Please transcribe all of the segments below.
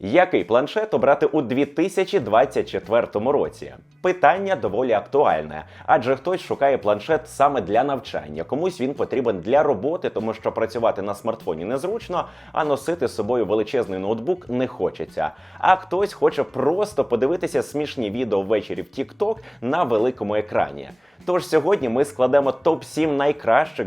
Який планшет обрати у 2024 році? Питання доволі актуальне, адже хтось шукає планшет саме для навчання, комусь він потрібен для роботи, тому що працювати на смартфоні незручно, а носити з собою величезний ноутбук не хочеться. А хтось хоче просто подивитися смішні відео ввечері в TikTok на великому екрані. Тож сьогодні ми складемо топ 7 найкращих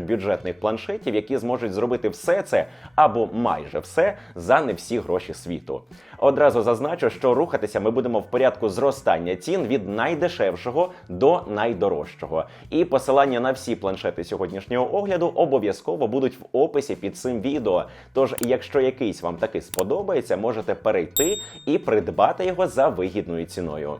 бюджетних планшетів, які зможуть зробити все це або майже все за не всі гроші світу. Одразу зазначу, що рухатися ми будемо в порядку зростання цін від найдешевшого до найдорожчого. І посилання на всі планшети сьогоднішнього огляду обов'язково будуть в описі під цим відео. Тож, якщо якийсь вам таки сподобається, можете перейти і придбати його за вигідною ціною.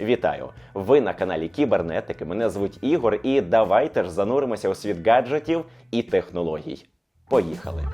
Вітаю! Ви на каналі Кібернетики. Мене звуть Ігор, і давайте ж зануримося у світ гаджетів і технологій. Поїхали!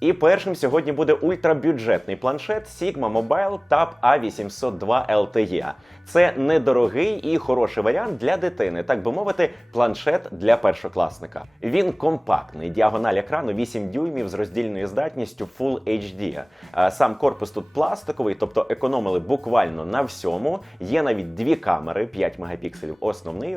І першим сьогодні буде ультрабюджетний планшет Sigma Mobile Tab A802 LTE. Це недорогий і хороший варіант для дитини, так би мовити, планшет для першокласника. Він компактний, діагональ екрану 8 дюймів з роздільною здатністю Full HD. Сам корпус тут пластиковий, тобто економили буквально на всьому. Є навіть дві камери, 5 мегапікселів основний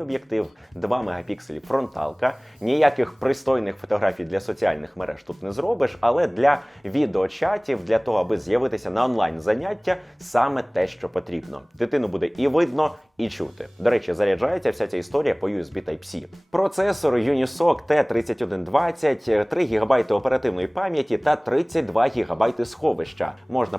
об'єктив, 2 мегапікселі фронталка. Ніяких пристойних фотографій для соціальних мереж тут не зробиш, але для відеочатів, для того, аби з'явитися на онлайн заняття, саме те, що потрібно. Дитину буде і видно, і чути. До речі, заряджається вся ця історія по USB Type-C. Процесор Unisoc T3120, 3 ГБ оперативної пам'яті та 32 ГБ сховища. Можна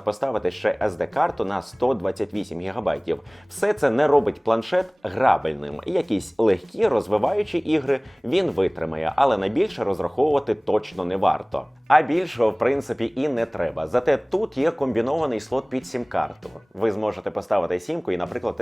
поставити ще SD-карту на 128 ГБ. Все це не робить планшет грабельним. Якісь легкі розвиваючі ігри він витримає, але на більше розраховувати точно не варто. А більшого, в принципі, і не треба. Зате тут є комбінований слот під сім-карту. Ви зможете поставити сімку і, наприклад,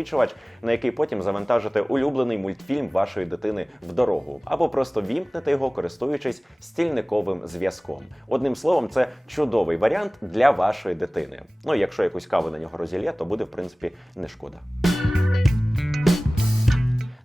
SD-накопичувач, на який потім завантажите улюблений мультфільм вашої дитини в дорогу, або просто вімкнете його, користуючись стільниковим зв'язком. Одним словом, це чудовий варіант для вашої дитини. Ну, якщо якусь каву на нього розілє, то буде в принципі не шкода.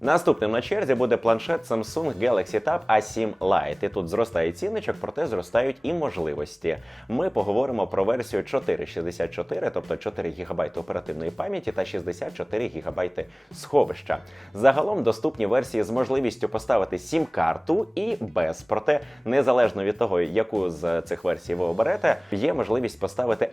Наступним на черзі буде планшет Samsung Galaxy Tab A7 Lite. І тут зростає цінничок, проте зростають і можливості. Ми поговоримо про версію 464, тобто 4 ГБ оперативної пам'яті та 64 ГБ сховища. Загалом доступні версії з можливістю поставити сім-карту і без. Проте, незалежно від того, яку з цих версій ви оберете, є можливість поставити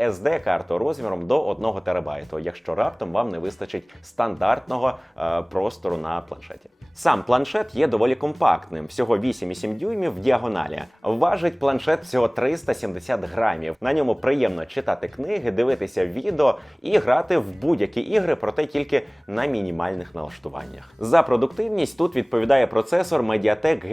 SD-карту розміром до 1 ТБ, якщо раптом вам не вистачить стандартного е, простору на планшеті планшеті. Сам планшет є доволі компактним, всього 8,7 дюймів в діагоналі. Важить планшет всього 370 грамів. На ньому приємно читати книги, дивитися відео і грати в будь-які ігри, проте тільки на мінімальних налаштуваннях. За продуктивність тут відповідає процесор Mediatek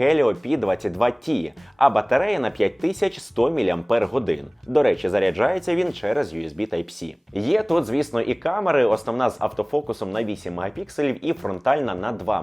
Helio P22T, а батарея на 5100 мАч. До речі, заряджається він через USB Type-C. Є тут, звісно, і камери, основна з автофокусом на 8 мегапікселів і фронтальна на 2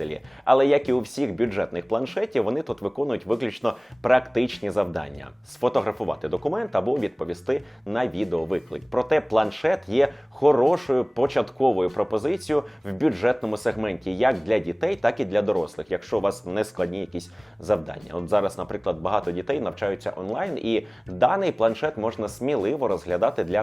мегапікселі. Але як і у всіх бюджетних планшетів, вони тут виконують виключно практичні завдання: сфотографувати документ або відповісти на відеовиклик. Проте планшет є хорошою початковою пропозицією в бюджетному сегменті, як для дітей, так і для дорослих, якщо у вас не складні якісь завдання. От зараз, наприклад, багато дітей навчаються онлайн, і даний планшет можна сміливо розглядати для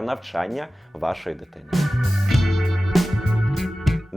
навчання вашої дитини.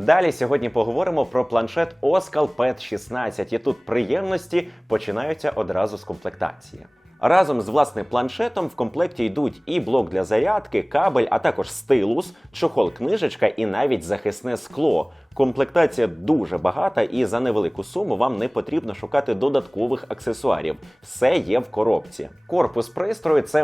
Далі сьогодні поговоримо про планшет Oskal Pad 16, і тут приємності починаються одразу з комплектації. Разом з власним планшетом в комплекті йдуть і блок для зарядки, кабель, а також стилус, чохол, книжечка і навіть захисне скло. Комплектація дуже багата, і за невелику суму вам не потрібно шукати додаткових аксесуарів. Все є в коробці. Корпус пристрою це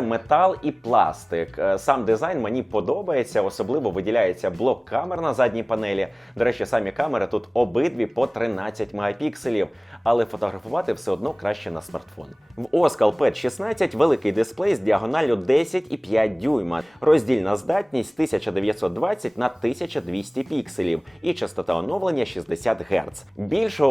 метал і пластик. Е, Сам дизайн мені подобається, особливо виділяється блок камер на задній панелі. До речі, самі камери тут обидві по 13 мегапікселів, але фотографувати все одно краще на смартфон. В Oskal Pad 16 великий дисплей з діагоналлю 10,5 дюйма, роздільна здатність 1920 на 1200 пікселів і частота оновлення 60 Гц. Більшого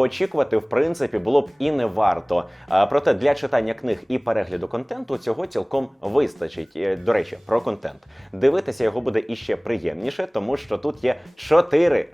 очікувати, в принципі, було б і не варто. А, Проте для читання книг і перегляду контенту цього цілком вистачить. Е, До речі, про контент. Дивитися його буде іще приємніше, тому що тут є 4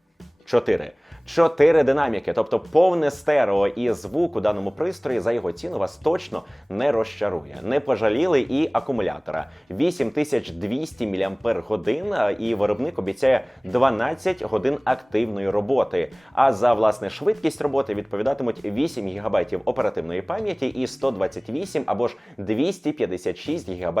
4 Чотири динаміки, тобто повне стерео і звук у даному пристрої за його ціну вас точно не розчарує. Не пожаліли і акумулятора 8200 мАч, і виробник обіцяє 12 годин активної роботи. А за власне швидкість роботи відповідатимуть 8 ГБ оперативної пам'яті і 128 або ж 256 ГБ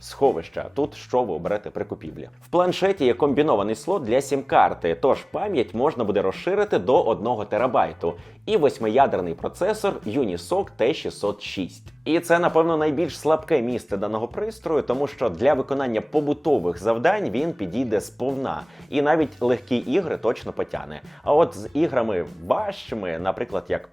сховища. Тут що ви оберете при купівлі. В планшеті є комбінований слот для сім-карти, тож пам'ять можна буде розширити до 1 терабайту. І восьмиядерний процесор Unisoc T606. І це, напевно, найбільш слабке місце даного пристрою, тому що для виконання побутових завдань він підійде сповна, і навіть легкі ігри точно потягне. А от з іграми важчими, наприклад, як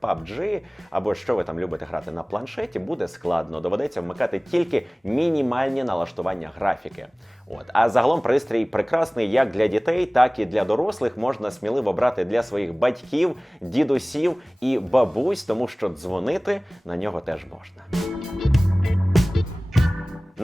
PUBG, або що ви там любите грати на планшеті, буде складно. Доведеться вмикати тільки мінімальні налаштування графіки. От а загалом пристрій прекрасний як для дітей, так і для дорослих. Можна сміливо брати для своїх батьків, дідусів і бабусь, тому що дзвонити на нього теж можна.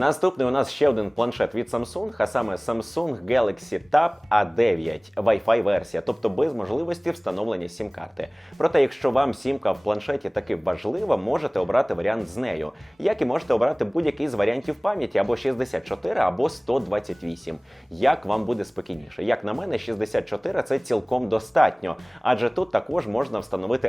Наступний у нас ще один планшет від Samsung, а саме Samsung Galaxy Tab A9 Wi-Fi версія, тобто без можливості встановлення сім-карти. Проте, якщо вам сімка в планшеті таки важлива, можете обрати варіант з нею, як і можете обрати будь-який з варіантів пам'яті або 64, або 128. Як вам буде спокійніше? Як на мене, 64 це цілком достатньо, адже тут також можна встановити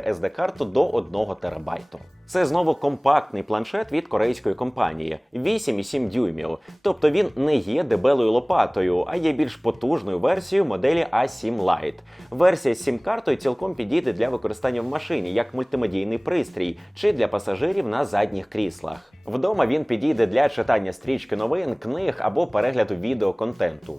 SD-карту до 1 терабайту. Це знову компактний планшет від корейської компанії 8,7 дюймів. Тобто він не є дебелою лопатою, а є більш потужною версією моделі A7 Lite. Версія з сім-картою цілком підійде для використання в машині як мультимедійний пристрій чи для пасажирів на задніх кріслах. Вдома він підійде для читання стрічки новин, книг або перегляду відеоконтенту,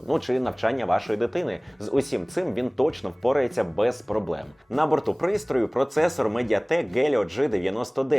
ну чи навчання вашої дитини. З усім цим він точно впорається без проблем. На борту пристрою процесор Mediatek Helio G99.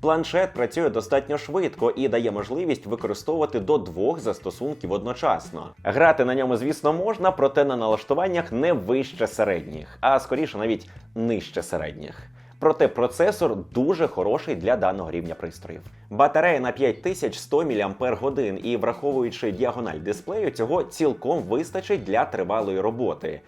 Планшет працює достатньо швидко і дає можливість використовувати до двох застосунків одночасно. Грати на ньому, звісно, можна, проте на налаштуваннях не вище середніх, а скоріше навіть нижче середніх. Проте процесор дуже хороший для даного рівня пристроїв. Батарея на 5100 мАч і враховуючи діагональ дисплею, цього цілком вистачить для тривалої роботи.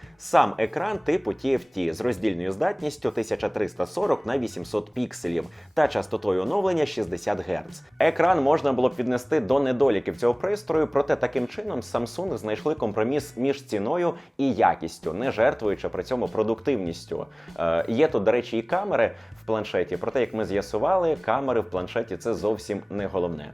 Сам екран типу TFT з роздільною здатністю 1340 на 800 пікселів та частотою оновлення 60 Гц. Екран можна було б віднести до недоліків цього пристрою, проте таким чином Samsung знайшли компроміс між ціною і якістю, не жертвуючи при цьому продуктивністю. Е, є тут, до речі, і камери в планшеті, проте, як ми з'ясували, камери в планшеті це зовсім не головне.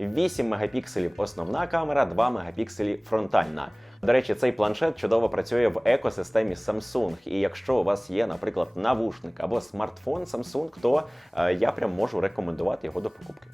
8 мегапікселів основна камера, 2 мегапікселі фронтальна. До речі, цей планшет чудово працює в екосистемі Samsung. І якщо у вас є, наприклад, навушник або смартфон Samsung, то е, я прям можу рекомендувати його до покупки.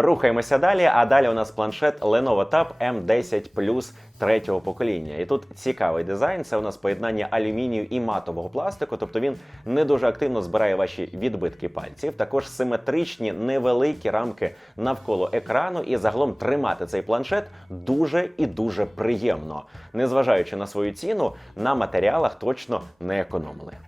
Рухаємося далі. А далі у нас планшет Lenovo Tab M10 Plus третього покоління. І тут цікавий дизайн. Це у нас поєднання алюмінію і матового пластику, тобто він не дуже активно збирає ваші відбитки пальців. Також симетричні невеликі рамки навколо екрану, і загалом тримати цей планшет дуже і дуже приємно. Незважаючи на свою ціну, на матеріалах точно не економили.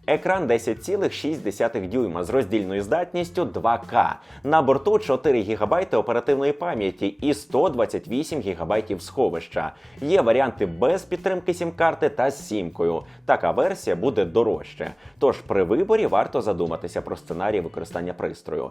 Екран 10,6 дюйма з роздільною здатністю 2К. На борту 4 ГБ оперативної пам'яті і 128 ГБ сховища. Є варіанти без підтримки сім-карти та з сімкою. Така версія буде дорожче. Тож при виборі варто задуматися про сценарій використання пристрою.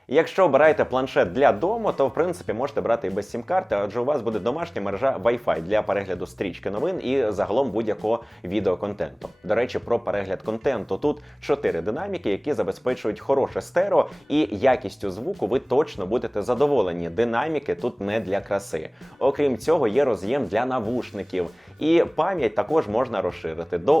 Якщо обираєте планшет для дому, то в принципі можете брати і без сім-карти, адже у вас буде домашня мережа Wi-Fi для перегляду стрічки новин і загалом будь-якого відеоконтенту. До речі, про перегляд контенту тут чотири динаміки, які забезпечують хороше стерео, і якістю звуку ви точно будете задоволені. Динаміки тут не для краси. Окрім цього, є роз'єм для навушників. І пам'ять також можна розширити до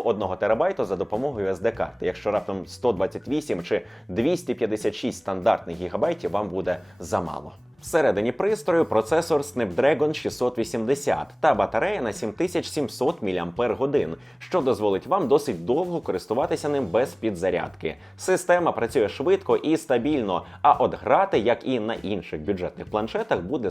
1 терабайту за допомогою SD-карти. Якщо раптом 128 чи 256 стандартних гігабайтів вам буде замало. Всередині пристрою процесор Snapdragon 680 та батарея на 7700 мАч, що дозволить вам досить довго користуватися ним без підзарядки. Система працює швидко і стабільно, а от грати, як і на інших бюджетних планшетах, буде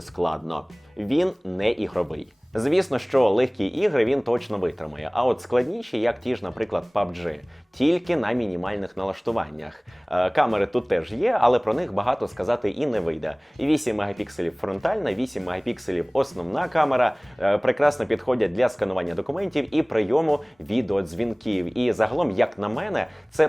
складно. Він не ігровий. Звісно, що легкі ігри він точно витримає, а от складніші, як ті ж, наприклад, PUBG, тільки на мінімальних налаштуваннях. Е, Камери тут теж є, але про них багато сказати і не вийде. 8 мегапікселів фронтальна, 8 мегапікселів основна камера е, прекрасно підходять для сканування документів і прийому відеодзвінків. І загалом, як на мене, це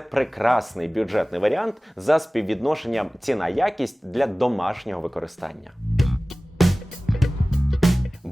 прекрасний бюджетний варіант за співвідношенням ціна-якість для домашнього використання.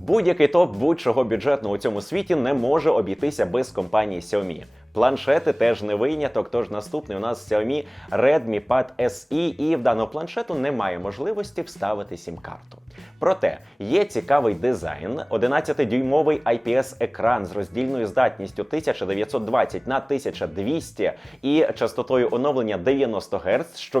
Будь-який топ будь-чого бюджетного у цьому світі не може обійтися без компанії Xiaomi. Планшети теж не виняток. Тож наступний у нас Xiaomi Redmi Pad SE, і в даного планшету немає можливості вставити сім-карту. Проте є цікавий дизайн, 11-дюймовий IPS-екран з роздільною здатністю 1920 на 1200 і частотою оновлення 90 Гц, що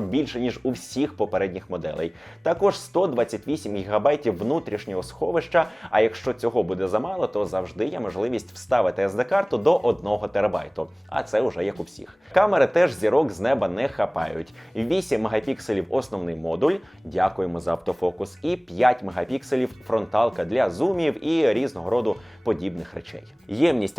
більше ніж у всіх попередніх моделей. Також 128 ГБ внутрішнього сховища. А якщо цього буде замало, то завжди є можливість вставити SD-карту до 1 терабайту. А це вже як у всіх. Камери теж зірок з неба не хапають. 8 мегапікселів основний модуль. Дякуємо за автофокус. І 5 мегапікселів фронталка для зумів і різного роду подібних речей. Ємність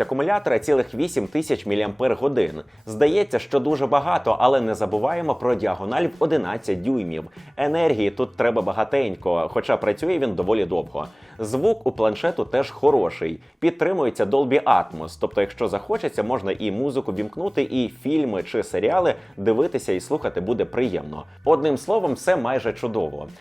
акумулятора цілих 8 тисяч мАч. Здається, що дуже багато, але не забуваємо про діагональ в 11 дюймів. Енергії тут треба багатенько, хоча працює він доволі довго. Звук у планшету теж хороший, підтримується Dolby Atmos, тобто, якщо захочеться, можна і музику вімкнути, і фільми чи серіали дивитися і слухати буде приємно. Одним словом, все майже чудово.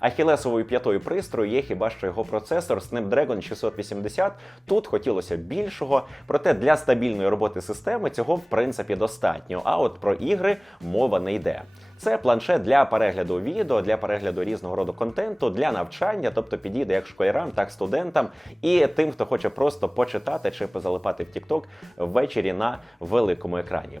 Ахілесовою п'ятою пристрою є хіба що його процесор Snapdragon 680. Тут хотілося більшого, проте для стабільної роботи системи цього в принципі достатньо. А от про ігри мова не йде. Це планшет для перегляду відео, для перегляду різного роду контенту, для навчання, тобто підійде як школярам, так студентам, і тим, хто хоче просто почитати чи позалипати в TikTok ввечері на великому екрані.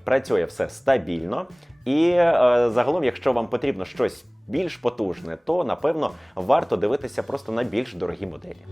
Працює все стабільно, і е, загалом, якщо вам потрібно щось більш потужне, то напевно варто дивитися просто на більш дорогі моделі.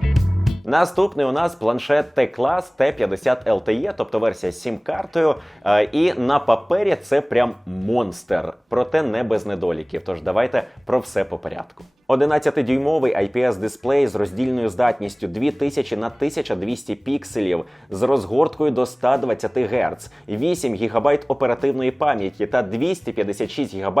Наступний у нас планшет T-Class T50 LTE, тобто версія з сім-картою. Е, І на папері це прям монстр, проте не без недоліків. Тож давайте про все по порядку. 11-дюймовий IPS-дисплей з роздільною здатністю 2000 на 1200 пікселів з розгорткою до 120 Гц, 8 ГБ оперативної пам'яті та 256 ГБ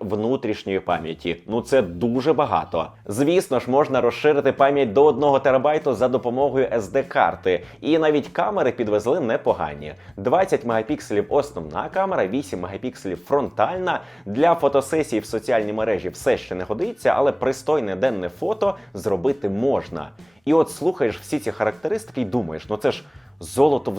внутрішньої пам'яті. Ну це дуже багато. Звісно ж, можна розширити пам'ять до 1 ТБ за допомогою SD-карти. І навіть камери підвезли непогані. 20 мегапікселів основна камера, 8 мегапікселів фронтальна. Для фотосесій в соціальній мережі все ще не годиться, але пристойне денне фото зробити можна. І от слухаєш всі ці характеристики і думаєш, ну це ж золото в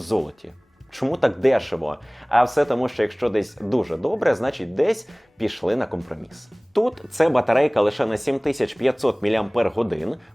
золоті. Чому так дешево? А все тому, що якщо десь дуже добре, значить десь пішли на компроміс. Тут це батарейка лише на 7500 мАч,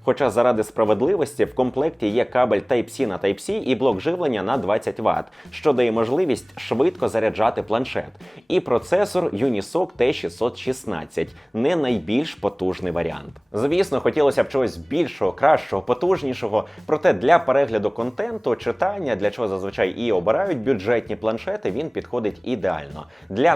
хоча заради справедливості в комплекті є кабель Type-C на Type-C і блок живлення на 20 Вт, що дає можливість швидко заряджати планшет. І процесор Unisoc T616 не найбільш потужний варіант. Звісно, хотілося б чогось більшого, кращого, потужнішого, проте для перегляду контенту, читання, для чого зазвичай і обирають бюджетні планшети, він підходить ідеально. Для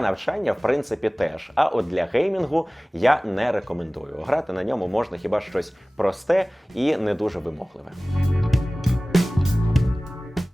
навчання, в принципі, теж. А от для геймінгу я не рекомендую. Грати на ньому можна хіба щось просте і не дуже вимогливе.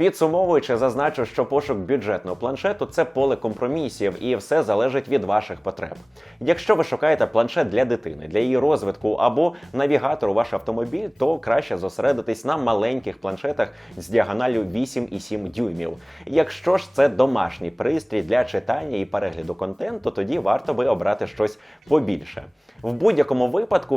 Підсумовуючи, зазначу, що пошук бюджетного планшету це поле компромісів, і все залежить від ваших потреб. Якщо ви шукаєте планшет для дитини, для її розвитку або навігатор у ваш автомобіль, то краще зосередитись на маленьких планшетах з діагоналю 8,7 дюймів. Якщо ж це домашній пристрій для читання і перегляду контенту, тоді варто би обрати щось побільше. В будь-якому випадку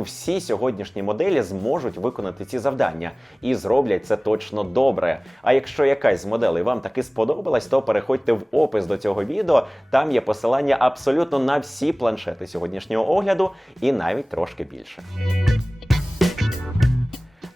всі сьогоднішні моделі зможуть виконати ці завдання і зроблять це точно добре. А якщо якась з моделей вам таки сподобалась, то переходьте в опис до цього відео. Там є посилання абсолютно на всі планшети сьогоднішнього огляду і навіть трошки більше.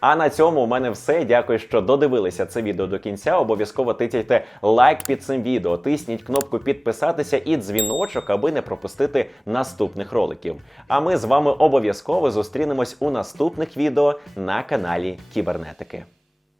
А на цьому у мене все. Дякую, що додивилися це відео до кінця. Обов'язково тицяйте лайк під цим відео, тисніть кнопку підписатися і дзвіночок, аби не пропустити наступних роликів. А ми з вами обов'язково зустрінемось у наступних відео на каналі Кібернетики.